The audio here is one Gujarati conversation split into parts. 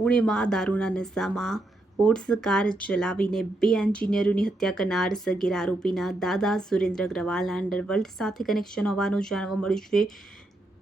પુણેમાં દારૂના નશામાં સ્પોર્ટ્સ કાર ચલાવીને બે એન્જિનિયરોની હત્યા કરનાર સગીર આરોપીના દાદા સુરેન્દ્ર અગ્રવાલના અંડરવર્લ્ડ સાથે કનેક્શન હોવાનું જાણવા મળ્યું છે.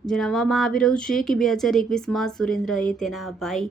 જણાવવામાં આવી રહ્યું છે કે બે હજાર એકવીસમાં સુરેન્દ્રએ તેના ભાઈ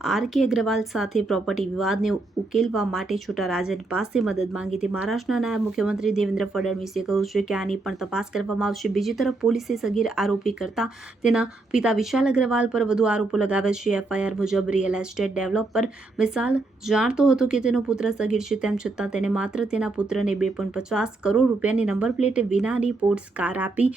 આર કે અગ્રવાલ સાથે પ્રોપર્ટી વિવાદને ઉકેલવા માટે છોટારાજન પાસે મદદ માંગી હતી. મહારાષ્ટ્રના નાયબ મુખ્યમંત્રી દેવેન્દ્ર ફડણવીસે કહ્યું છે કે આની પણ તપાસ કરવામાં આવશે. બીજી તરફ પોલીસે સગીર આરોપી કરતા તેના પિતા વિશાલ અગ્રવાલ પર વધુ આરોપો લગાવ્યા છે. એફઆઈઆર મુજબ રિયલ એસ્ટેટ ડેવલપર વિશાલ જાણતો હતો કે તેનો પુત્ર સગીર છે. તેમ છતાં તેને માત્ર તેના પુત્રને બે પચાસ કરોડ રૂપિયાની નંબર પ્લેટ વિનાની પોર્ટ્સ કાર આપી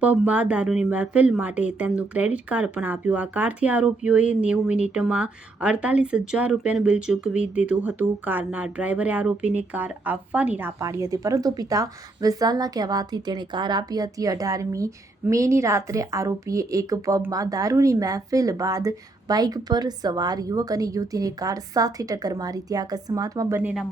પબમાં દારૂની મહેફિલ માટે તેમનું ક્રેડિટ કાર્ડ પણ આપ્યું. આ કારથી આરોપીઓએ નેવું મિનિટમાં અડતાલીસ હજાર રૂપિયાનું બિલ ચૂકવી દીધું હતું. કારના ડ્રાઈવરે આરોપીને કાર આપવાની ના પાડી હતી, પરંતુ પિતા વિશાલના કહેવાથી તેણે કાર આપી હતી. અઢારમી મેની રાત્રે આરોપીએ એક પબમાં દારૂની મહેફિલ બાદ બાઇક પર સવાર યુવક અને યુવતીને કાર સાથે ટક્કર મારી હતી. અકસ્માતમાં બંનેના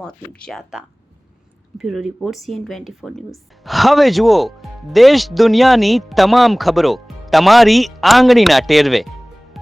મોત નીપજ્યા હતા. Bureau report, CN twenty four news. હવે જુઓ, દેશ દુનિયાની તમામ ખબરો તમારી આંગળીના ટેરવે.